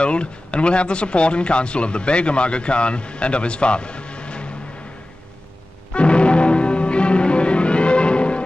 old and will have the support and counsel of the Begum Aga Khan and of his father.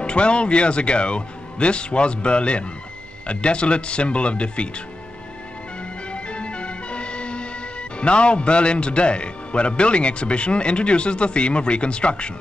Twelve years ago, this was Berlin, a desolate symbol of defeat. Now Berlin today, where a building exhibition introduces the theme of reconstruction.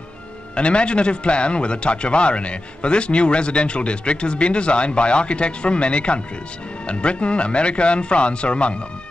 An imaginative plan with a touch of irony, for this new residential district has been designed by architects from many countries, and Britain, America and France are among them.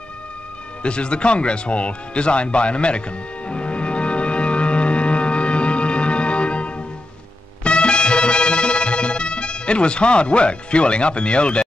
This is the Congress Hall, designed by an American. It was hard work fueling up in the old days.